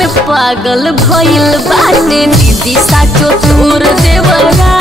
में पागल भैल बाटे। दीदी साचो तोर देवरा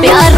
प्यार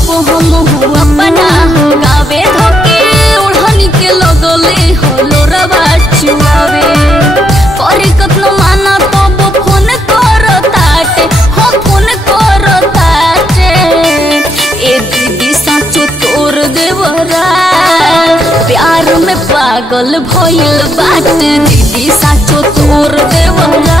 में पागल भइल बाटे दीदी साचो तोर देवरा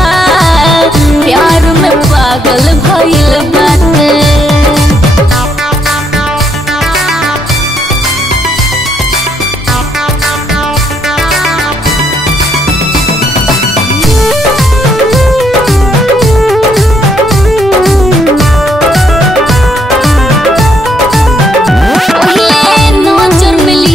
प्यार में पागल भइल बाटे